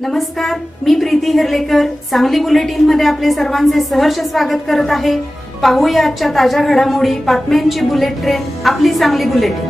नमस्कार मी प्रीती हिरलेकर. सांगली बुलेटिनमध्ये आपले सर्वांचे सहर्ष स्वागत करत आहे. पाहूया आजच्या ताज्या घडामोडी बातम्यांची बुलेट ट्रेन आपली सांगली बुलेटिन.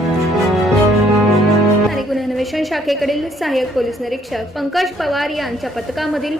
आणि गुन्हे अन्वेषण शाखेकडील सहाय्यक पोलीस निरीक्षक पंकज पवार यांच्या पथकामधील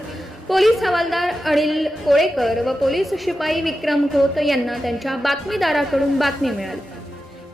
पोलीस हवालदार अनिल कोळेकर व पोलीस शिपाई विक्रम खोत यांना त्यांच्या बातमीदाराकडून बातमी मिळाली.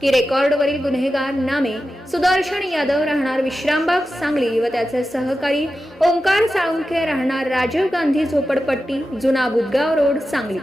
की रेकॉर्डवरील गुन्हेगार नामे सुदर्शन यादव राहणार विश्रामबाग सांगली व त्याचे सहकारी ओंकार साळुंखे राहणार राजीव गांधी झोपडपट्टी जुना बुदगाव रोड सांगली.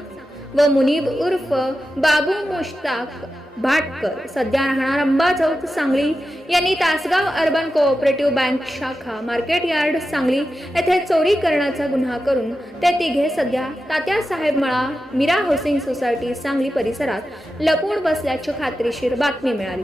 व मुनीब उर्फ बाबू मुश्ताक भाटकर. सध्या राहणार अंबा चौक सांगली. यांनी तासगाव अर्बन कोऑपरेटिव्ह बँक शाखा मार्केट यार्ड सांगली येथे चोरी करण्याचा गुन्हा करून ते तिघे सध्या तात्यासाहेब मळा मीरा हाऊसिंग सोसायटी सांगली परिसरात लपून बसल्याची खात्रीशीर बातमी मिळाली.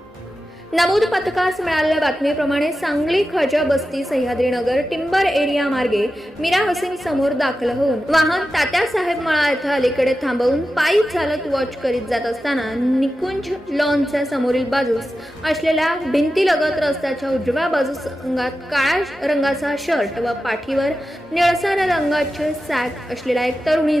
नमूद पथकास मिळालेल्या बातमीप्रमाणे सांगली खजा बस्ती सह्याद्रीनगर टिंबर एरिया मार्गे मीरा हसीन समोर दाखल होऊन वाहन तात्यासाहेब मळा येथे अलीकडे थांबवून पायी चालत वॉच करीत जात असताना निकुंज लॉनच्या समोरील बाजूस असलेल्या भिंतीलगत रस्त्याच्या उजव्या बाजूस अंगात काळ्या रंगाचा शर्ट व पाठीवर निळसर रंगाचे सॅक असलेला एक तरुणी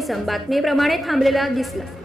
बातमीप्रमाणे थांबलेला दिसला.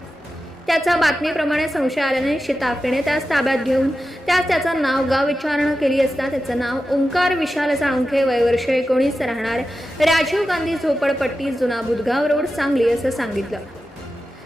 त्याचा बातमीप्रमाणे संशय आल्याने शिताफीने त्यास ताब्यात घेऊन त्यास त्याचं नाव गाव विचारणा केली असता त्याचं नाव ओंकार विशाल साळुंखे वयवर्ष एकोणीस राहणार. राजीव गांधी झोपडपट्टी जुना बुधगाव रोड सांगली असं सांगितलं.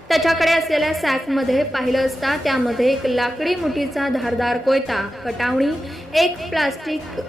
त्याच्याकडे असलेल्या सॅकमध्ये पाहिलं असता त्यामध्ये एक लाकडी मुठीचा धारदार कोयता कटावणी एक प्लास्टिक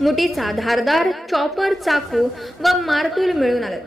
मुठीचा धारदार चॉपर चाकू व मारतूल मिळून आलं.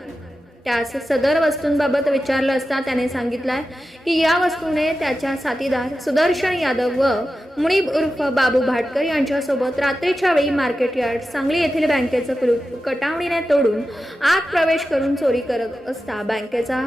त्यास सदर वस्तूंबाबत विचारलं असता त्याने सांगितलं की या वस्तूने त्याच्या साथीदार सुदर्शन यादव व मुनीब उर्फ बाबू भाटकर यांच्यासोबत रात्रीच्या वेळी मार्केट यार्ड सांगली येथील बँकेचं कुलूप कटावणीने तोडून आत प्रवेश करून चोरी करत असता बँकेचा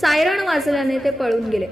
सायरण वाजल्याने ते पळून गेले.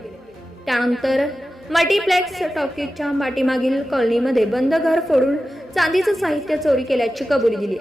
त्यानंतर मल्टीप्लेक्स टॉकीजच्या पाठीमागील कॉलनीमध्ये बंद घर फोडून चांदीचं साहित्य चोरी केल्याची कबुली दिली.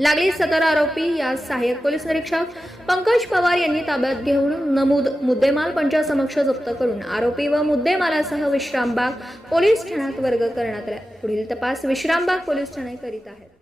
लागली सदर आरोपी या सहाय्यक पोलीस निरीक्षक पंकज पवार यांनी ताब्यात घेऊन नमूद मुद्देमाल पंचासमक्ष जप्त करून आरोपी व मुद्देमालासह विश्रामबाग पोलीस ठाण्यात वर्ग करण्यात आला. पुढील तपास विश्रामबाग पोलीस ठाणे करीत आहेत.